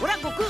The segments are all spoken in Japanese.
悟空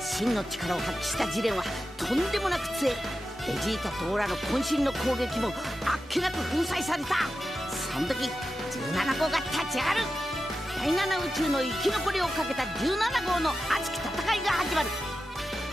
真の力を発揮したジレンはとんでもなく強い。ベジータとオラの渾身の攻撃もあっけなく粉砕された。その時17号が立ち上がる。第7宇宙の生き残りをかけた17号の熱き戦いが始まる。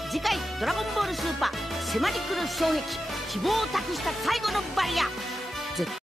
次回「ドラゴンボールスーパー迫り来る衝撃。希望を託した最後のバリア」